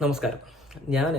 നമസ്കാരം. ഞാൻ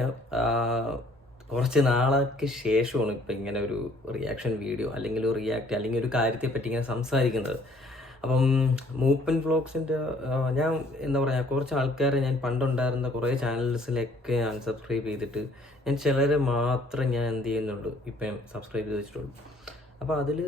കുറച്ച് നാളൊക്കെ ശേഷമാണ് ഇപ്പം ഇങ്ങനെ ഒരു റിയാക്ഷൻ വീഡിയോ അല്ലെങ്കിൽ ഒരു റിയാക്ട് അല്ലെങ്കിൽ ഒരു കാര്യത്തെ പറ്റി ഇങ്ങനെ സംസാരിക്കുന്നത്. അപ്പം മൂപ്പൻ വ്ളോഗ്സിന്റെ ഞാൻ എന്താ പറയുക കുറച്ച് ആൾക്കാരെ ഞാൻ പണ്ടുണ്ടായിരുന്ന കുറേ ചാനൽസിലൊക്കെ ഞാൻ സബ്സ്ക്രൈബ് ചെയ്തിട്ട് ഞാൻ ചിലരെ മാത്രം ഞാൻ എന്ത് ചെയ്യുന്നുള്ളൂ ഇപ്പം സബ്സ്ക്രൈബ് ചെയ്ത് വെച്ചിട്ടുള്ളൂ. അപ്പോൾ അതിൽ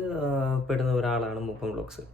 പെടുന്ന ഒരാളാണ് മൂപ്പൻ വ്ളോഗ്സ്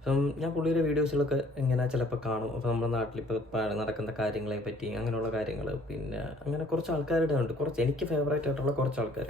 അപ്പം ഞാൻ പുള്ളിയുടെ വീഡിയോസിലൊക്കെ ഇങ്ങനെ ചിലപ്പോൾ കാണും. അപ്പോൾ നമ്മുടെ നാട്ടിലിപ്പോൾ നടക്കുന്ന കാര്യങ്ങളെ പറ്റി അങ്ങനെയുള്ള കാര്യങ്ങൾ പിന്നെ അങ്ങനെ കുറച്ച് ആൾക്കാരുടെ ഉണ്ട്. കുറച്ച് എനിക്ക് ഫേവറേറ്റ് ആയിട്ടുള്ള കുറച്ച് ആൾക്കാർ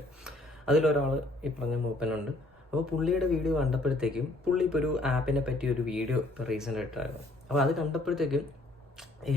അതിലൊരാൾ ഈ പറഞ്ഞ മൂപ്പനുണ്ട്. അപ്പോൾ പുള്ളിയുടെ വീഡിയോ കണ്ടപ്പോഴത്തേക്കും പുള്ളി ഇപ്പോൾ ഒരു ആപ്പിനെ പറ്റി ഒരു വീഡിയോ ഇപ്പോൾ റീസെന്റ് ആയിട്ടായിരുന്നു. അപ്പോൾ അത് കണ്ടപ്പോഴത്തേക്കും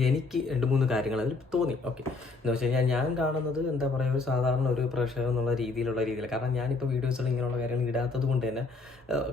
എനിക്ക് രണ്ട് മൂന്ന് കാര്യങ്ങൾ അതിൽ തോന്നി. ഓക്കെ എന്ന് വെച്ച് കഴിഞ്ഞാൽ ഞാൻ കാണുന്നത് എന്താ പറയുക ഒരു സാധാരണ ഒരു പ്രഷർ എന്നുള്ള രീതിയിലുള്ള രീതിയിൽ. കാരണം ഞാനിപ്പോൾ വീഡിയോസിൽ ഇങ്ങനെയുള്ള കാര്യങ്ങൾ ഇടാത്തത് കൊണ്ട് തന്നെ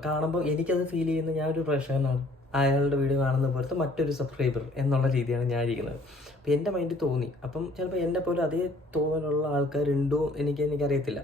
കാണുമ്പോൾ എനിക്കത് ഫീൽ ചെയ്യുന്ന ഒരു പ്രഷറിനാണ് അയാളുടെ വീഡിയോ കാണുന്ന പോലത്തെ മറ്റൊരു സബ്സ്ക്രൈബർ എന്നുള്ള രീതിയാണ് ഞാൻ ഇരിക്കുന്നത്. അപ്പോൾ എന്റെ മൈൻഡ് തോന്നി. അപ്പം ചിലപ്പോൾ എന്നെ പോലെ അതേ തോന്നലുള്ള ആൾക്കാരുണ്ടോ എനിക്ക് എനിക്കറിയത്തില്ല.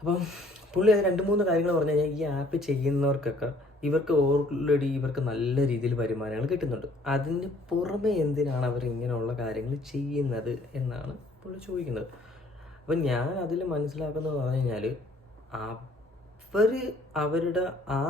അപ്പം പുള്ളി അത് രണ്ട് മൂന്ന് കാര്യങ്ങൾ പറഞ്ഞു കഴിഞ്ഞാൽ ഈ ആപ്പ് ചെയ്യുന്നവർക്കൊക്കെ ഇവർക്ക് ഓൾറെഡി ഇവർക്ക് നല്ല രീതിയിൽ വരുമാനങ്ങൾ കിട്ടുന്നുണ്ട്. അതിന് പുറമെ എന്തിനാണ് അവർ ഇങ്ങനെയുള്ള കാര്യങ്ങൾ ചെയ്യുന്നത് എന്നാണ് പുള്ളി ചോദിക്കുന്നത്. അപ്പം ഞാൻ അതിൽ മനസ്സിലാക്കുന്നത് പറഞ്ഞു കഴിഞ്ഞാൽ അവർ അവരുടെ ആ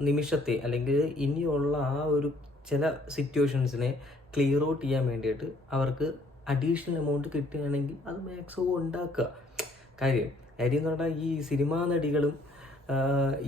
നിമിഷത്തെ അല്ലെങ്കിൽ ഇനിയുള്ള ആ ഒരു ചില സിറ്റുവേഷൻസിനെ ക്ലിയർ ഔട്ട് ചെയ്യാൻ വേണ്ടിയിട്ട് അവർക്ക് അഡീഷണൽ എമൗണ്ട് കിട്ടുകയാണെങ്കിൽ അത് മാക്സിമം ഉണ്ടാക്കുക. കാര്യം കാര്യം എന്ന് പറഞ്ഞാൽ ഈ സിനിമാ നടികളും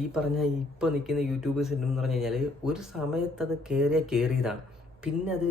ഈ പറഞ്ഞ ഇപ്പോൾ നിൽക്കുന്ന യൂട്യൂബേഴ്സ് എന്ന് പറഞ്ഞു കഴിഞ്ഞാൽ ഒരു സമയത്ത് അത് കയറിയ കയറിയതാണ് പിന്നെ അത്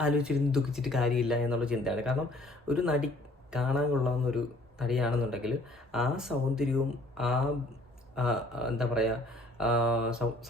ആലോചിച്ചിരുന്ന് ദുഃഖിച്ചിട്ട് കാര്യമില്ല എന്നുള്ള ചിന്തയാണ്. കാരണം ഒരു നടി കാണാൻ കൊള്ളാവുന്ന ഒരു നടിയാണെന്നുണ്ടെങ്കിൽ ആ സൗന്ദര്യവും ആ എന്താ പറയുക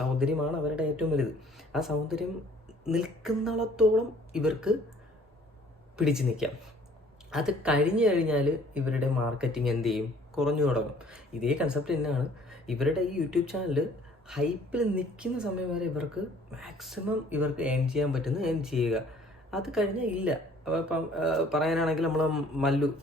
സൗന്ദര്യമാണ് അവരുടെ ഏറ്റവും വലുത്. ആ സൗന്ദര്യം നിൽക്കുന്നിടത്തോളം ഇവർക്ക് പിടിച്ചു നിൽക്കാം. അത് കഴിഞ്ഞു കഴിഞ്ഞാൽ ഇവരുടെ മാർക്കറ്റിംഗ് എന്ത് ചെയ്യും? കുറഞ്ഞു തുടങ്ങും. ഇതേ കൺസെപ്റ്റ് തന്നെയാണ്. ഇവരുടെ ഈ യൂട്യൂബ് ചാനൽ ഹൈപ്പിൽ നിൽക്കുന്ന സമയം വരെ ഇവർക്ക് മാക്സിമം ഇവർക്ക് ഏൺ ചെയ്യാൻ പറ്റുന്ന ഏൺ ചെയ്യുക. അത് കഴിഞ്ഞാൽ ഇല്ല. അപ്പം പറയാനാണെങ്കിൽ നമ്മൾ മല്ലു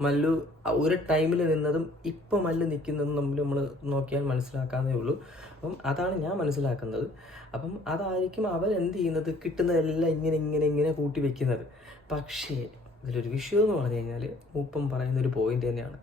മല്ലു ഒരു ടൈമിൽ നിന്നതും ഇപ്പം മല്ലു നിൽക്കുന്നതും തമ്മിൽ നമ്മൾ നോക്കിയാൽ മനസ്സിലാക്കാമെന്നേ ഉള്ളൂ. അപ്പം അതാണ് ഞാൻ മനസ്സിലാക്കുന്നത്. അപ്പം അതായിരിക്കും അവർ എന്ത് ചെയ്യുന്നത്? കിട്ടുന്നതെല്ലാം ഇങ്ങനെ ഇങ്ങനെ ഇങ്ങനെ കൂട്ടി വെക്കുന്നത്. പക്ഷേ ഇതിലൊരു വിഷയം എന്ന് പറഞ്ഞു കഴിഞ്ഞാൽ മൂപ്പം പറയുന്ന ഒരു പോയിന്റ് തന്നെയാണ്.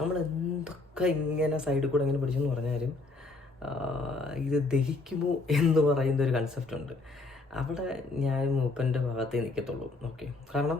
നമ്മൾ എന്തൊക്കെ ഇങ്ങനെ സൈഡിൽ കൂടെ ഇങ്ങനെ പഠിച്ചെന്ന് പറഞ്ഞാലും ഇത് ദഹിക്കുമോ എന്ന് പറയുന്ന ഒരു കൺസെപ്റ്റ് ഉണ്ട്. അവിടെ ഞാൻ മൂപ്പന്റെ ഭാഗത്തേ നിൽക്കത്തുള്ളൂ ഓക്കെ കാരണം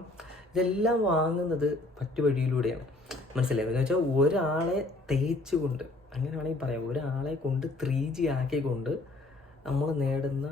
ഇതെല്ലാം വാങ്ങുന്നത് മറ്റു വഴിയിലൂടെയാണ് മനസ്സിലായത് എന്ന് വെച്ചാൽ ഒരാളെ തേച്ചുകൊണ്ട് അങ്ങനെ വേണമെങ്കിൽ പറയാം. ഒരാളെ കൊണ്ട് ത്രീ ജി ആക്കിക്കൊണ്ട് നമ്മൾ നേടുന്ന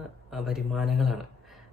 വരുമാനങ്ങളാണ്.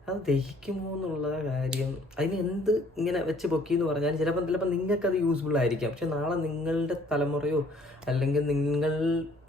അത് ദഹിക്കുമോ എന്നുള്ള കാര്യം അതിന് എന്ത് ഇങ്ങനെ വെച്ച് പൊക്കി എന്ന് പറഞ്ഞാൽ ചിലപ്പോൾ ചിലപ്പോൾ നിങ്ങൾക്കത് യൂസ്ഫുൾ ആയിരിക്കാം. പക്ഷെ നാളെ നിങ്ങളുടെ തലമുറയോ അല്ലെങ്കിൽ നിങ്ങൾ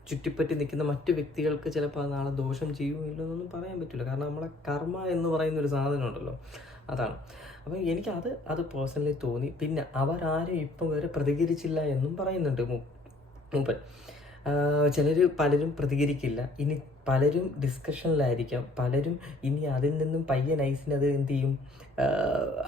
ചുറ്റിപ്പറ്റി നിൽക്കുന്ന മറ്റു വ്യക്തികൾക്ക് ചിലപ്പോൾ അത് നാളെ ദോഷം ചെയ്യുമോ എന്നൊന്നും പറയാൻ പറ്റില്ല. കാരണം നമ്മളെ കർമ്മ എന്ന് പറയുന്ന ഒരു സാധനം ഉണ്ടല്ലോ. അതാണ്. അപ്പം എനിക്ക് അത് അത് പേഴ്സണലി തോന്നി. പിന്നെ അവരാരും ഇപ്പം വരെ പ്രതികരിച്ചില്ല എന്നും പറയുന്നുണ്ട് മൂപ്പൻ. ചിലർ പലരും പ്രതികരിക്കില്ല. ഇനി പലരും ഡിസ്കഷനിലായിരിക്കാം പലരും ഇനി അതിൽ നിന്നും നൈസിന് അത് എന്ത് ചെയ്യും?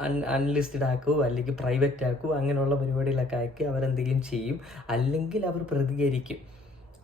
അൺ അൺലിസ്റ്റഡ് ആക്കുമോ അല്ലെങ്കിൽ പ്രൈവറ്റ് ആക്കുമോ അങ്ങനെയുള്ള പരിപാടികളൊക്കെ ആക്കി അവരെന്തെങ്കിലും ചെയ്യും. അല്ലെങ്കിൽ അവർ പ്രതികരിക്കും.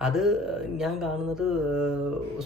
അത് ഞാൻ കാണുന്നത്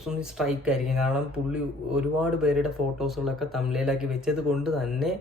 സുനി സ്ട്രൈക്ക് ആയിരിക്കും കാരണം പുള്ളി ഒരുപാട് പേരുടെ ഫോട്ടോസുകളൊക്കെ തമിഴിലാക്കി വെച്ചത് കൊണ്ട് തന്നെ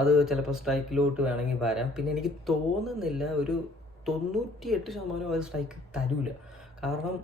അത് ചിലപ്പോൾ സ്ട്രൈക്കിലോട്ട് വേണമെങ്കിൽ വരാം. പിന്നെ എനിക്ക് തോന്നുന്നില്ല ഒരു തൊണ്ണൂറ്റി എട്ട് ശതമാനം അവർ സ്ട്രൈക്ക് തരൂല. കാരണം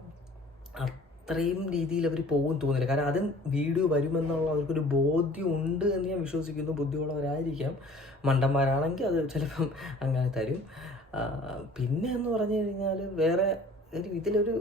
അത്രയും രീതിയിൽ അവർ പോകും തോന്നില്ല കാരണം അതും വീഡിയോ വരുമെന്നുള്ള അവർക്കൊരു ബോധ്യം ഉണ്ട് എന്ന് ഞാൻ വിശ്വസിക്കുന്നു. ബുദ്ധിയുള്ളവരായിരിക്കാം. മണ്ടന്മാരാണെങ്കിൽ അത് ചിലപ്പം അങ്ങനെ തരും. പിന്നെ എന്ന് പറഞ്ഞു കഴിഞ്ഞാൽ വേറെ ഇതിലൊരു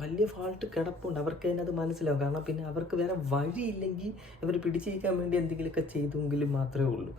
വലിയ ഫാൾട്ട് കിടപ്പുണ്ട്. അവർക്ക് തന്നെ അത് മനസ്സിലാവും. കാരണം പിന്നെ അവർക്ക് വേറെ വഴിയില്ലെങ്കിൽ ഇവർ പിടിച്ചിരിക്കാൻ വേണ്ടി എന്തെങ്കിലുമൊക്കെ ചെയ്തെങ്കിൽ മാത്രമേ ഉള്ളൂ.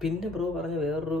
പിന്നെ ബ്രോ പറഞ്ഞ വേറൊരു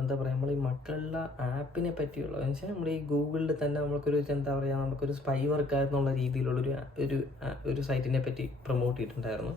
എന്താ പറയുക നമ്മൾ ഈ മക്കളുടെ ആപ്പിനെ പറ്റിയുള്ള എന്ന് വെച്ചാൽ നമ്മൾ ഈ ഗൂഗിളിൽ തന്നെ നമുക്കൊരു എന്താ പറയുക നമുക്കൊരു സ്പൈ വർക്ക് എന്നുള്ള രീതിയിലുള്ളൊരു ഒരു ഒരു സൈറ്റിനെ പറ്റി പ്രൊമോട്ട് ചെയ്തിട്ടുണ്ടായിരുന്നു.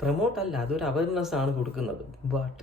പ്രൊമോട്ട് അല്ല അതൊരു അവയർനെസ് ആണ് കൊടുക്കുന്നത്. ബട്ട്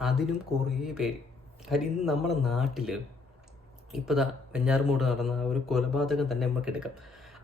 അതിനും കുറേ പേര്. കാര്യം ഇന്ന് നമ്മുടെ നാട്ടിൽ ഇപ്പോൾ ദാ വെഞ്ഞാറുമൂട് നടന്ന ആ ഒരു കൊലപാതകം തന്നെ നമുക്ക് എടുക്കാം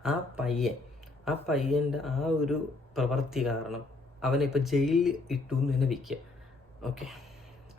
ആ പയ്യൻ ആ പയ്യന്റെ ആ ഒരു പ്രവൃത്തി കാരണം അവനെ ഇപ്പോൾ ജയിലിൽ ഇട്ടു എന്ന് തന്നെ വിൽക്കുക ഓക്കെ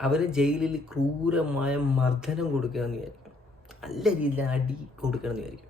അവരെ ജയിലിൽ ക്രൂരമായ മർദ്ദനം കൊടുക്കണമെന്ന് വിചാരിക്കും. നല്ല രീതിയിൽ അടി കൊടുക്കണമെന്ന് വിചാരിക്കും.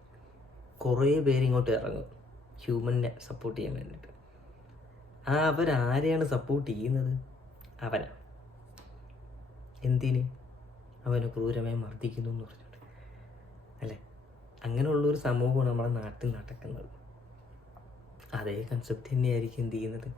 കുറേ പേര് ഇങ്ങോട്ട് ഇറങ്ങും. ഹ്യൂമനെ സപ്പോർട്ട് ചെയ്യാൻ വേണ്ടിയിട്ട്. ആ അവരാരെയാണ് സപ്പോർട്ട് ചെയ്യുന്നത്? അവനാ എന്തിന്? അവനെ ക്രൂരമായി മർദ്ദിക്കുന്നു എന്ന് പറഞ്ഞിട്ട് അല്ലേ? അങ്ങനെയുള്ളൊരു സമൂഹമാണ് നമ്മുടെ നാട്ടിൽ നടക്കുന്നത്. അതേ കൺസെപ്റ്റ് തന്നെയായിരിക്കും എന്ത് ചെയ്യുന്നത്?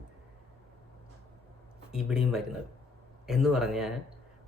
ഇവിടെയും വരുന്നത്. എന്ന് പറഞ്ഞാൽ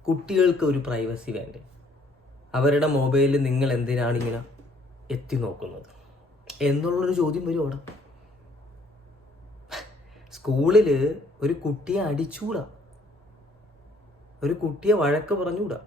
കുട്ടികൾക്ക് ഒരു പ്രൈവസി വേണ്ടേ? അവരുടെ മൊബൈലിൽ നിങ്ങൾ എന്തിനാണ് ഇങ്ങനെ എത്തി നോക്കുന്നത്? എന്നുള്ളൊരു ചോദ്യം വരും അവിടെ. സ്കൂളിൽ ഒരു കുട്ടിയെ അടിച്ചൂടാ. ഒരു കുട്ടിയെ വഴക്ക് പറഞ്ഞുകൂടാ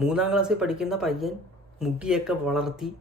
മൂന്നാം ക്ലാസ്സിൽ പഠിക്കുന്ന പയ്യൻ മുടിയൊക്കെ വളർത്തി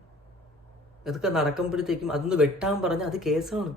അതൊക്കെ നടക്കുമ്പോഴത്തേക്കും അതൊന്ന് വെട്ടാൻ പറഞ്ഞാൽ അത് കേസാണ്.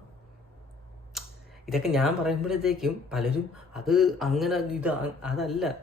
ഇതൊക്കെ ഞാൻ പറയുമ്പോഴത്തേക്കും പലരും അത് അങ്ങനെ ഇത് അതല്ല.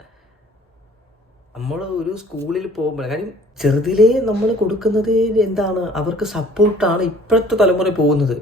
നമ്മൾ ഒരു സ്കൂളിൽ പോകുമ്പോൾ കാര്യം ചെറുതിലേ നമ്മൾ കൊടുക്കുന്നത് എന്താണ്? അവർക്ക് സപ്പോർട്ടാണ് ഇപ്പോഴത്തെ തലമുറ പോകുന്നത്.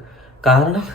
കാരണം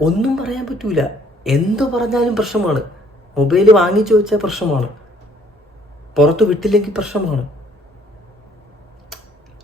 ഒന്നും പറയാൻ പറ്റൂല. എന്തു പറഞ്ഞാലും പ്രശ്നമാണ്. മൊബൈൽ വാങ്ങിച്ചു വെച്ചാൽ പ്രശ്നമാണ്. പുറത്ത് വിട്ടില്ലെങ്കിൽ പ്രശ്നമാണ്.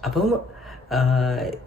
അപ്പം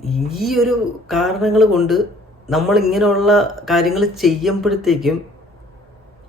ഈ ഒരു കാരണങ്ങൾ കൊണ്ട് നമ്മൾ ഇങ്ങനെയുള്ള കാര്യങ്ങൾ ചെയ്യുമ്പോഴത്തേക്കും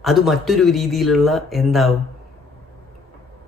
അത് മറ്റൊരു രീതിയിലുള്ള എന്താവും?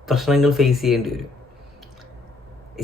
പ്രശ്നങ്ങൾ ഫേസ് ചെയ്യേണ്ടി വരും.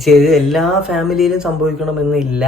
ശരി എല്ലാ ഫാമിലിയിലും സംഭവിക്കണമെന്നില്ല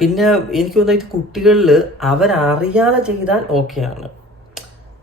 പിന്നെ എനിക്ക് തോന്നുന്നത് കുട്ടികളിൽ അവരറിയാതെ ചെയ്താൽ ഓക്കെയാണ്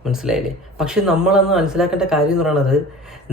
മനസ്സിലായില്ലേ? പക്ഷെ നമ്മളന്ന് മനസ്സിലാക്കേണ്ട കാര്യം എന്ന് പറയുന്നത്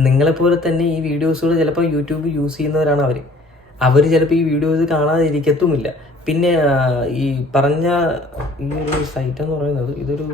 നിങ്ങളെപ്പോലെ തന്നെ ഈ വീഡിയോസുകൾ ചിലപ്പോൾ യൂട്യൂബ് യൂസ് ചെയ്യുന്നവരാണ് അവർ അവർ ചിലപ്പോൾ ഈ വീഡിയോസ് കാണാതെ ഇരിക്കത്തുമില്ല പിന്നെ ഈ പറഞ്ഞ ഈ ഒരു സൈറ്റ് എന്ന് പറയുന്നത് ഇതൊരു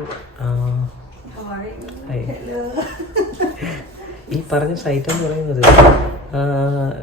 ഈ പറഞ്ഞ സൈറ്റ് എന്ന് പറയുന്നത്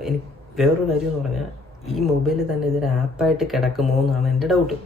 എനിക്ക് വേറൊരു കാര്യം എന്ന് പറഞ്ഞാൽ ഈ മൊബൈലിൽ തന്നെ ഇതൊരു ആപ്പായിട്ട് കിടക്കുമോ എന്നാണ് എന്റെ ഡൗട്ട്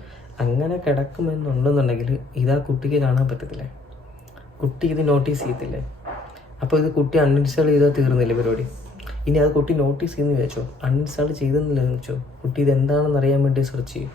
അങ്ങനെ കിടക്കുമെന്നുണ്ടെന്നുണ്ടെങ്കിൽ ഇതാ കുട്ടിക്ക് കാണാൻ പറ്റത്തില്ലേ? കുട്ടി ഇത് നോട്ടീസ് ചെയ്യത്തില്ലേ? അപ്പോൾ ഇത് കുട്ടി അൺഇൻസ്റ്റാൾ ചെയ്താൽ തീർന്നില്ലേ പരിപാടി? ഇനി അത് കുട്ടി നോട്ടീസ് ചെയ്യുന്നു വിചാരിച്ചോ? അൺഇൻസ്റ്റാൾ ചെയ്തെന്നില്ലെന്ന് വെച്ചോ കുട്ടി ഇത് എന്താണെന്ന് അറിയാൻ വേണ്ടി സെർച്ച് ചെയ്യും.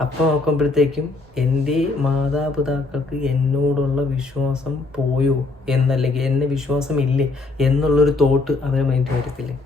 അപ്പോൾ നോക്കുമ്പോഴത്തേക്കും എന്റെ മാതാപിതാക്കൾക്ക് എന്നോടുള്ള വിശ്വാസം പോയോ? എന്നല്ലെങ്കിൽ എന്നെ വിശ്വാസം ഇല്ലേ എന്നുള്ളൊരു തോട്ട് അവരെ മൈൻഡ് വരത്തില്ലേ?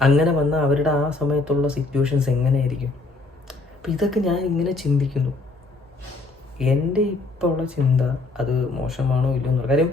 അങ്ങനെ വന്നാൽ അവരുടെ ആ സമയത്തുള്ള സിറ്റുവേഷൻസ് എങ്ങനെയായിരിക്കും? അപ്പം ഇതൊക്കെ ഞാൻ ഇങ്ങനെ ചിന്തിക്കുന്നു. എന്റെ ഇപ്പോൾ ഉള്ള ചിന്ത അത് മോശമാണോ ഇല്ലയോ എന്നുള്ള കാര്യം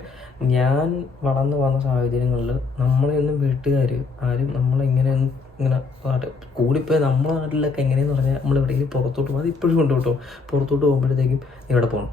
ഞാൻ വളർന്നു വന്ന സാഹചര്യങ്ങളിൽ നമ്മളെയൊന്നും വീട്ടുകാർ ആരും നമ്മളെ ഇങ്ങനെ ഇങ്ങനെ നാട്ട് കൂടിപ്പോയി നമ്മളെ നാട്ടിലൊക്കെ എങ്ങനെയെന്ന് പറഞ്ഞാൽ നമ്മൾ എവിടെയെങ്കിലും പുറത്തോട്ട് പോകും. അത് ഇപ്പോഴും ഉണ്ട് കേട്ടോ. പുറത്തോട്ട് പോകുമ്പോഴത്തേക്കും നീ എവിടെ പോകണം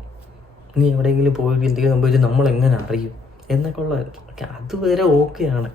നീ എവിടെയെങ്കിലും പോയി എന്തെങ്കിലും സംഭവിച്ചാൽ നമ്മൾ എങ്ങനെ അറിയും? എന്നൊക്കെ ഉള്ളതായിരുന്നു ഒക്കെ അതുവരെ ഓക്കെയാണ്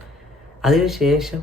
അതിന് ശേഷം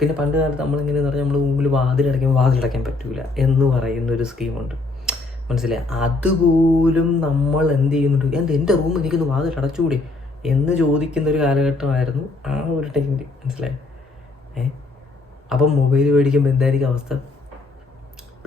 പിന്നെ പണ്ട് കാലത്ത് നമ്മളെങ്ങനെയെന്ന് പറഞ്ഞാൽ നമ്മൾ മുമ്പിൽ വാതിലടയ്ക്കുമ്പോൾ വാതിലടയ്ക്കാൻ പറ്റില്ല എന്ന് പറയുന്ന ഒരു സ്കീമുണ്ട് മനസ്സിലായി? അതുപോലും നമ്മൾ എന്ത് ചെയ്യുന്നുണ്ട്? എന്ത് എന്റെ റൂം എനിക്കൊന്ന് വാതിൽ അടച്ചുകൂടി? എന്ന് ചോദിക്കുന്ന ഒരു കാലഘട്ടമായിരുന്നു ആ ഒരു ടൈമിൽ മനസ്സിലായി? ഏ? അപ്പം മൊബൈൽ മേടിക്കുമ്പോൾ എന്തായിരിക്കും അവസ്ഥ?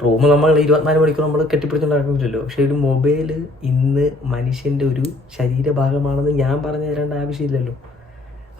റൂം നമ്മൾ ഇരുപത്തിനാല് മണിക്കൂർ നമ്മൾ കെട്ടിപ്പിടിച്ചുണ്ടാക്കുന്നില്ലല്ലോ പക്ഷേ ഒരു മൊബൈൽ ഇന്ന് മനുഷ്യന്റെ ഒരു ശരീരഭാഗമാണെന്ന് ഞാൻ പറഞ്ഞു തരേണ്ട ആവശ്യമില്ലല്ലോ.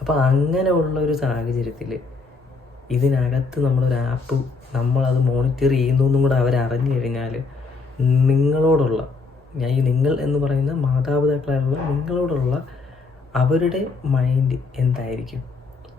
അപ്പോൾ അങ്ങനെയുള്ള ഒരു സാഹചര്യത്തിൽ ഇതിനകത്ത് നമ്മളൊരു ആപ്പ് നമ്മളത് മോണിറ്റർ ചെയ്യുന്നു എന്നും കൂടെ അവരറിഞ്ഞു കഴിഞ്ഞാൽ നിങ്ങളോടുള്ള ഞാൻ ഈ നിങ്ങൾ എന്ന് പറയുന്ന മാതാപിതാക്കളായുള്ള നിങ്ങളോടുള്ള അവരുടെ മൈൻഡ് എന്തായിരിക്കും?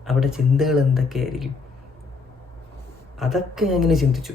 അവരുടെ ചിന്തകൾ എന്തൊക്കെയായിരിക്കും? അതൊക്കെ ഞാൻ ഇങ്ങനെ ചിന്തിച്ചു.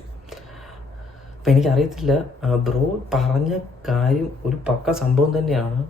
അപ്പം എനിക്കറിയത്തില്ല ബ്രോ പറഞ്ഞ കാര്യം ഒരു പക്ക സംഭവം തന്നെയാണ്.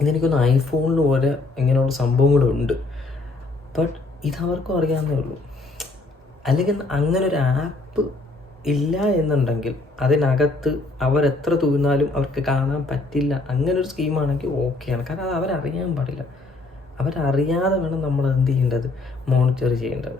ഇതെനിക്കൊന്ന് ഐഫോണിൽ പോലെ ഇങ്ങനെയുള്ള സംഭവങ്ങളുണ്ട് ബട്ട് ഇതവർക്കും അറിയാവുന്നേ ഉള്ളൂ. അല്ലെങ്കിൽ അങ്ങനെ ഒരു ആപ്പ് ഇല്ല എന്നുണ്ടെങ്കിൽ അതിനകത്ത് അവരെത്ര തൂന്നാലും അവർക്ക് കാണാൻ പറ്റില്ല. അങ്ങനൊരു സ്കീമാണെങ്കിൽ ഓക്കെയാണ് കാരണം അത് അവരറിയാൻ പാടില്ല. അവരറിയാതെ വേണം നമ്മൾ എന്ത് ചെയ്യേണ്ടത്? മോണിറ്റർ ചെയ്യേണ്ടത്.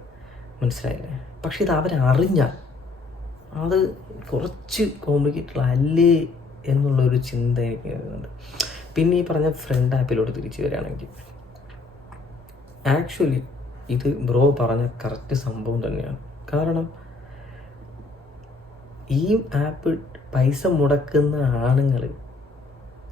മനസ്സിലായില്ലേ? പക്ഷേ ഇത് അവരറിഞ്ഞാൽ അത് കുറച്ച് കോംപ്ലിക്കേറ്റഡ് അല്ലേ എന്നുള്ളൊരു ചിന്ത എനിക്ക് വരുന്നുണ്ട്. പിന്നെ ഈ പറഞ്ഞ ഫ്രണ്ട് ആപ്പിലോട്ട് തിരിച്ചു വരികയാണെങ്കിൽ ആക്ച്വലി ഇത് ബ്രോ പറഞ്ഞ കറക്റ്റ് സംഭവം തന്നെയാണ്. കാരണം ഈ ആപ്പ് പൈസ മുടക്കുന്ന ആണുങ്ങൾ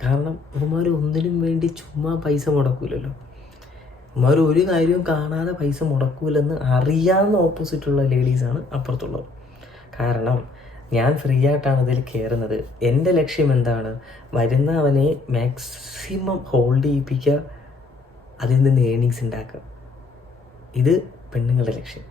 കാരണം ഇവന്മാർ ഒന്നിനും വേണ്ടി ചുമ്മാ പൈസ മുടക്കൂലല്ലോ. ഇവന്മാർ ഒരു കാര്യവും കാണാതെ പൈസ മുടക്കൂലെന്ന് അറിയാവുന്ന ഓപ്പോസിറ്റുള്ള ലേഡീസാണ് അപ്പുറത്തുള്ളത്. കാരണം ഞാൻ ഫ്രീ ആയിട്ടാണ് ഇതിൽ കയറുന്നത് എന്റെ ലക്ഷ്യം എന്താണ്? വരുന്ന അവനെ മാക്സിമം ഹോൾഡ് ചെയ്യിപ്പിക്കുക അതിൽ നിന്ന് ഏണിങ്സ് ഉണ്ടാക്കുക. ഇത് പെണ്ണുങ്ങളുടെ ലക്ഷ്യം.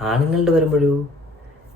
ആണുങ്ങളുടെ വരുമ്പോഴോ?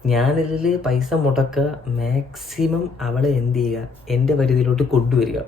ഞാനിതിൽ പൈസ മുടക്കുക മാക്സിമം അവളെ എന്ത് ചെയ്യുക എന്റെ പരിധിയിലോട്ട് കൊണ്ടുവരിക.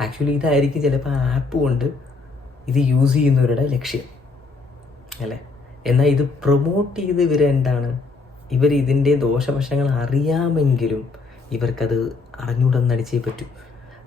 ആക്ച്വലി ഇതായിരിക്കും ചിലപ്പോൾ ആപ്പ് കൊണ്ട് ഇത് യൂസ് ചെയ്യുന്നവരുടെ ലക്ഷ്യം. അല്ലേ? എന്നാൽ ഇത് പ്രൊമോട്ട് ചെയ്ത് ഇവർ എന്താണ് ഇവർ ഇതിന്റെ ദോഷവശങ്ങൾ അറിയാമെങ്കിലും ഇവർക്കത് അറിഞ്ഞുടന്നടിച്ചേ പറ്റൂ.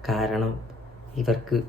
കാരണം ഇവർക്ക്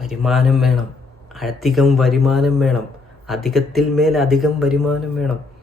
വരുമാനം വേണം അധികം വരുമാനം വേണം അധികത്തിൽ മേൽ അധികം വരുമാനം വേണം.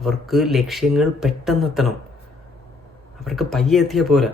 അവർക്ക് ലക്ഷ്യങ്ങൾ പെട്ടെന്നെത്തണം അവർക്ക് പയ്യെ എത്തിയ പോലെ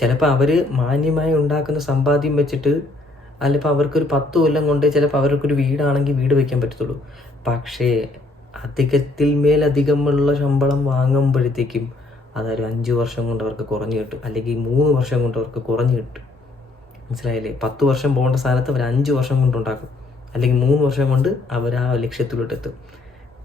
ചിലപ്പോൾ അവർ മാന്യമായി ഉണ്ടാക്കുന്ന സമ്പാദ്യം വെച്ചിട്ട് അല്ലെങ്കിൽ അവർക്കൊരു പത്ത് കൊല്ലം കൊണ്ട് ചിലപ്പോൾ അവർക്കൊരു വീടാണെങ്കിൽ വീട് വയ്ക്കാൻ പറ്റത്തുള്ളൂ. പക്ഷേ അധികത്തിൽ മേലധികമുള്ള ശമ്പളം വാങ്ങുമ്പോഴത്തേക്കും അതൊരു അഞ്ച് വർഷം കൊണ്ട് അവർക്ക് കുറഞ്ഞു കിട്ടും. അല്ലെങ്കിൽ മൂന്ന് വർഷം കൊണ്ട് അവർക്ക് കുറഞ്ഞു കിട്ടും. മനസ്സിലായില്ലേ? പത്ത് വർഷം പോകേണ്ട സ്ഥാനത്ത് അവർ അഞ്ച് വർഷം കൊണ്ടുണ്ടാക്കും അല്ലെങ്കിൽ മൂന്ന് വർഷം കൊണ്ട് അവർ ആ ലക്ഷ്യത്തിലോട്ട് എത്തും.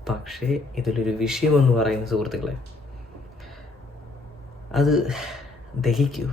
പക്ഷേ ഇതിലൊരു വിഷയമെന്ന് പറയുന്ന സുഹൃത്തുക്കളെ അത് ദഹിക്കൂ.